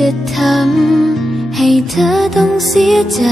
จะทำให้เธอต้องเสียใจ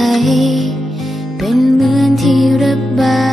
เป็นเหมือนที่ระบา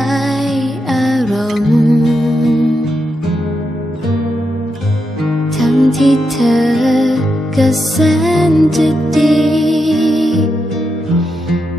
ยอารมณ์ทั้งที่เธอก็แสนจะดี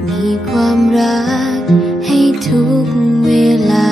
มีความรักให้ทุกเวลา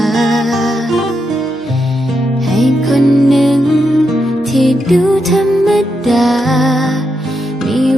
ให้คนหนึ่งที่ดูทำ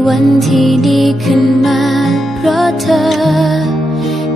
วันที่ดีขึ้นมา เพราะเธอ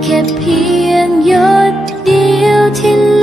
แค่เพียงหยดเดียวที่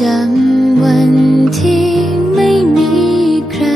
จำวันที่ไม่มีใคร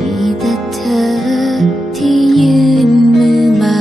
มีแต่เธอที่ยืนมือมา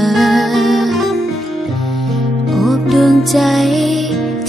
อบดวงใจ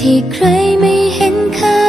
ที่ใครไม่เห็นค่า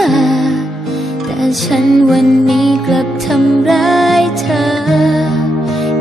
แต่ฉันวันนี้กลับทำร้ายเธอ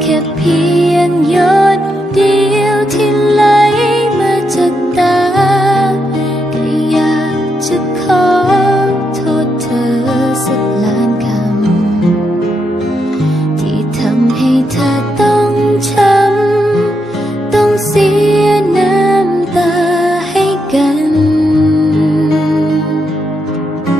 แค่เพียงยอ sit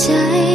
在